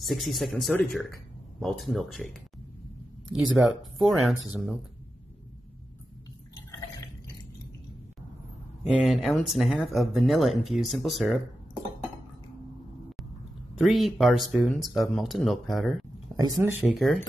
60 second soda jerk, malted milkshake. Use about 4 ounces of milk. An ounce and a half of vanilla infused simple syrup. 3 bar spoons of malted milk powder. Ice in the shaker.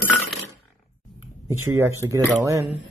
Make sure you actually get it all in.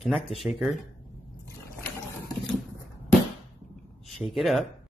Connect the shaker. Shake it up.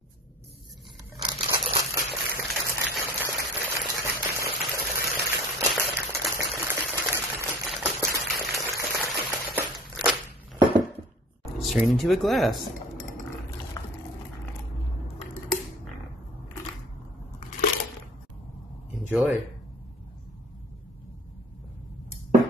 Into a glass. Enjoy.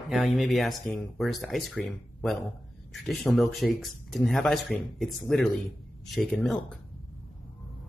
Now you may be asking, where's the ice cream? Well, traditional milkshakes didn't have ice cream. It's literally shaken milk.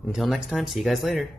Until next time, see you guys later.